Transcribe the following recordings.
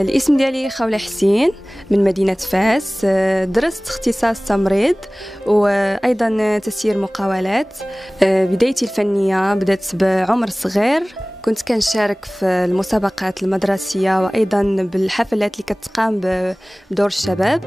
الاسم ديالي خولة حسين من مدينة فاس. آه، درست اختصاص تمريض وأيضا تسيير مقاولات. آه، بدايتي الفنية بدأت بعمر صغير. كنت كنشارك في المسابقات المدرسية وأيضا بالحفلات اللي كتقام بدور الشباب.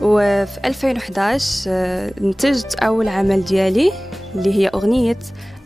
وفي 2011 آه، نتجت أول عمل ديالي اللي هي أغنية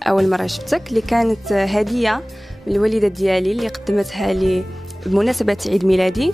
أول مرة شفتك اللي كانت هدية من الوالدة ديالي اللي قدمتها لي بمناسبة عيد ميلادي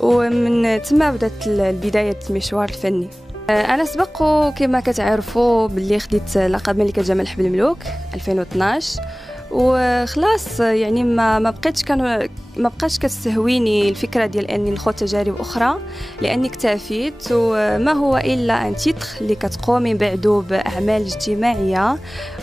ومن ثم بدأت البداية المشوار الفني. أنا سبق كما كتعرفوا باللي خديت لقب ملكة جمال حبل الملوك 2012 وخلاص يعني ما ما بقيتش كان ما بقاش كتستهويني الفكرة ديال أني نخوض تجارب أخرى لأني اكتفيت وما هو إلا أن تيتر اللي كتقومي من بعدو بأعمال اجتماعية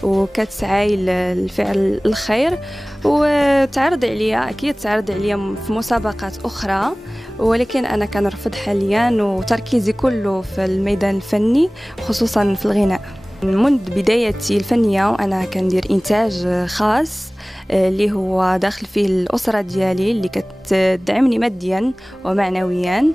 وكتسعي لفعل الخير. وتعرض عليا أكيد تعرض عليا في مسابقات أخرى ولكن أنا كنرفض حاليا وتركيزي كله في الميدان الفني خصوصا في الغناء. منذ بدايتي الفنية وأنا كندير إنتاج خاص آه، اللي هو داخل فيه الأسرة ديالي اللي كتدعمني ماديا ومعنويا.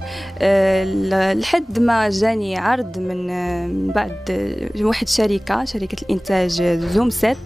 آه، لحد ما جاني عرض من آه، بعد واحد الشركة شركة الإنتاج زوم سات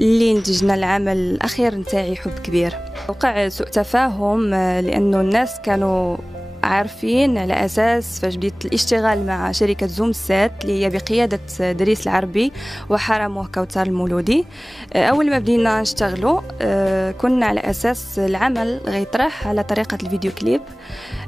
اللي نتجنا العمل الأخير نتاعي حب كبير. وقع سوء تفاهم لأنه الناس كانوا عارفين على أساس فاش بديت الاشتغال مع شركة زوم سات اللي هي بقيادة دريس العربي وحرمه كوثر المولودي. آه، أول ما بدينا نشتغلوا آه، كنا على أساس العمل غيطرح على طريقة ال vidéo clip.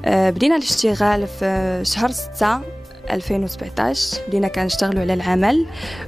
آه، بدينا الاشتغال في شهر ستة 2017 بدينا كنشتغلوا على العمل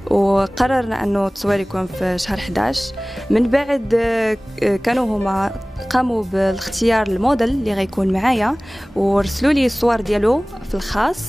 وقررنا أنه التصوير يكون في شهر 11 من بعد آه، كانوا هما قاموا بالاختيار الموديل اللي غيكون معايا ورسلوا لي الصور ديالو في الخاص.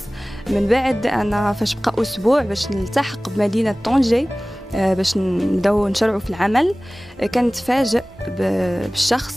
من بعد أنا فاش بقى أسبوع باش نلتحق بمدينة طونجي آه، باش نبداو نشرعوا في العمل آه، كنتفاجئ بالشخص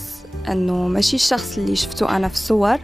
أنه ماشي الشخص اللي شفته أنا في الصور.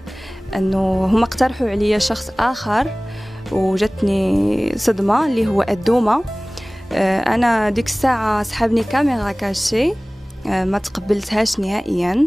إنه هما اقترحوا عليا شخص آخر وجاتني صدمة اللي هو الدومة. آه، أنا ديك الساعة سحبني كاميرا كاشي آه، ما تقبلتهاش نهائيا.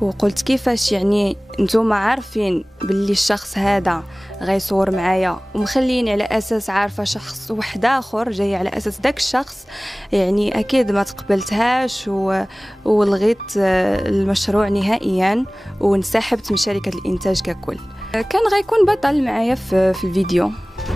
وقلت كيفاش يعني نتوما عارفين باللي الشخص هذا غيصور معايا ومخليني على أساس عارفة شخص واحد آخر جاي على أساس داك الشخص يعني أكيد ما تقبلتهاش و... ولغيت آه، المشروع نهائيا وانسحبت من شركة الإنتاج ككل. كان غيكون بطل معايا في, في الفيديو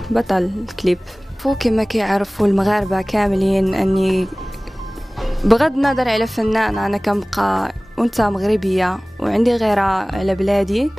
بطل الكليب. كما كيعرفوا المغاربة كاملين أني بغض النظر على فنان أنا كنبقى انثى مغربية وعندي غيرة على بلادي.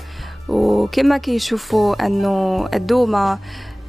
وكما كيشوفوا أنه الدومة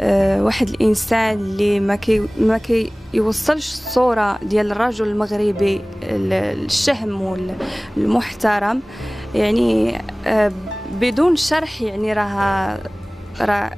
أه واحد الإنسان اللي ما كي ما كي يوصلش الصورة ديال الرجل المغربي الشهم والمحترم يعني أه بدون شرح يعني راها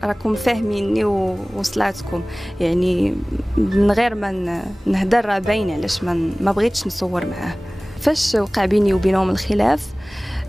راكم فاهميني ووصلاتكم. يعني من غير ما نهدر باين علاش ما بغيتش نصور معاه. فاش وقع بيني وبينهم الخلاف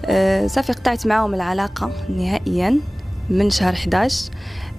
آه صافي قطعت معاهم العلاقة نهائيا من شهر 11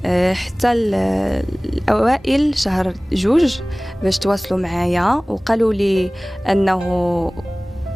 آه حتى الأوائل شهر جوج باش تواصلوا معايا وقالوا لي أنه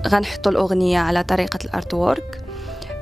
غنحطوا الأغنية على طريقة ال artwork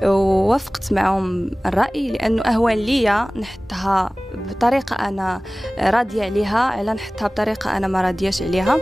ووافقت معهم الرأي لأنه أهون ليا نحطها بطريقة أنا راضية عليها على نحطها بطريقة أنا ما راضياش عليها.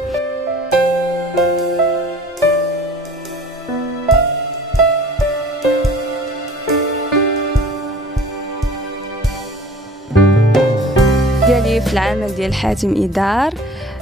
ديالي في العمل ديال حاتم إدار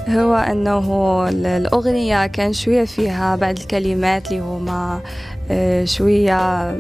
هو أنه الأغنية كان شوية فيها بعض الكلمات اللي هما آه، شوية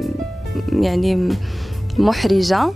يعني محرجة.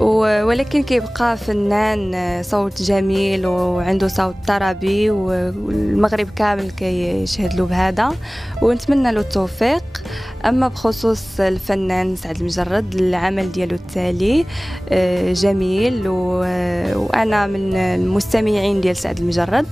ولكن كيبقى فنان آه، صوت جميل وعنده صوت طربي والمغرب كامل كيشهد له بهذا. ونتمنى له التوفيق. أما بخصوص الفنان سعد المجرد العمل ديالو التالي آه، جميل وأنا من المستمعين ديال سعد المجرد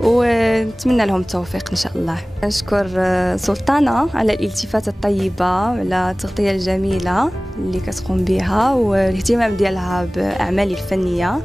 ونتمنى لهم التوفيق إن شاء الله. نشكر آه، سلطانة على الالتفاته الطيبة وعلى التغطية الجميلة اللي كتقوم بها والاهتمام ديالها بأعمالي الفنية.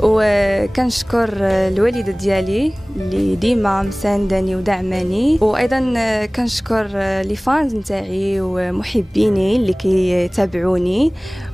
وكنشكر الوالده ديالي اللي ديما مسانداني ودعماني. وأيضا كنشكر لي فانز نتاعي ومحبيني اللي كيتابعوني.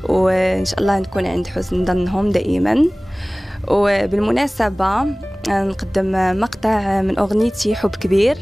وإن شاء الله نكون عند حسن ظنهم دائما. وبالمناسبة نقدم مقطع من أغنيتي حب كبير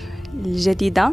الجديدة.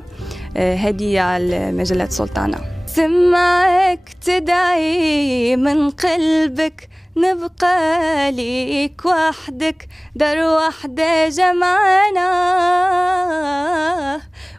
هديه لمجله سلطانة. سمعك تدعي من قلبك نبقى ليك وحدك دار وحدة جمعنا.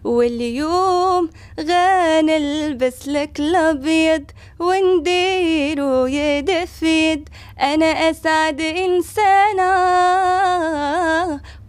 واليوم غنلبس لك الأبيض ونديرو يد في يد أنا أسعد انسانه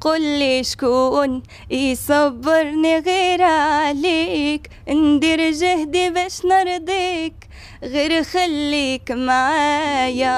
لي شكون يصبرني غير عليك؟ ندير جهدي باش نرضيك. غير خليك معايا.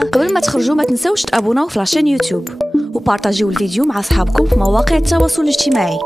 قبل ما تخرجوا ما تنسوش تابوناو في لاشين يوتيوب وبارطاجيو الفيديو مع أصحابكم في مواقع التواصل الاجتماعي.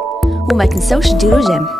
وما تنسوش ديروا جيم.